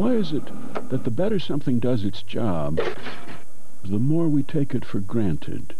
Why is it that the better something does its job, the more we take it for granted?